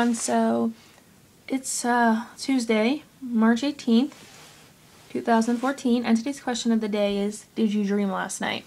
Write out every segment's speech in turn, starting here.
everyone. So it's uh, Tuesday, March 18th, 2014, and today's question of the day is Did you dream last night?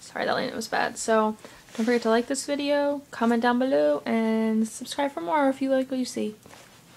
Sorry, that line was bad. So don't forget to like this video, comment down below, and subscribe for more if you like what you see.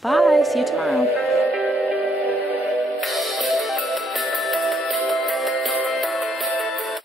Bye, see you tomorrow.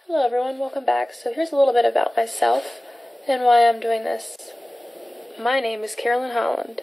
Hello everyone, welcome back. So here's a little bit about myself and why I'm doing this. My name is Carolyn Holland.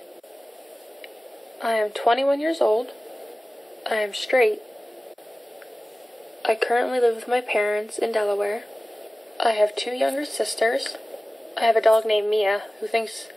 I am 21 years old. I am straight. I currently live with my parents in Delaware. I have two younger sisters. I have a dog named Mia who thinks,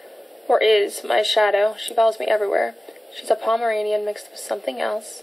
or is, my shadow. She follows me everywhere. She's a Pomeranian mixed with something else.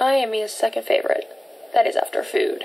I am Mia's second favorite. That is after food.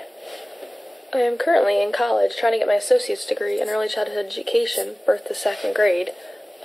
I am currently in college trying to get my associate's degree in early childhood education, birth to second grade,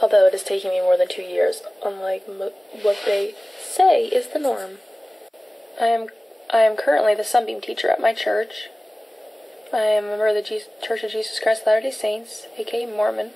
although it is taking me more than two years, unlike what they say is the norm. I am I am currently the Sunbeam teacher at my church. I am a member of the Je- Church of Jesus Christ of Latter-day Saints, aka Mormon.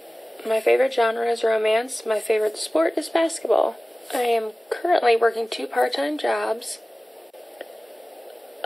My favorite genre is romance. My favorite sport is basketball. I am currently working two part-time jobs.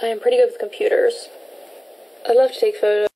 I am pretty good with computers. I love to take photos.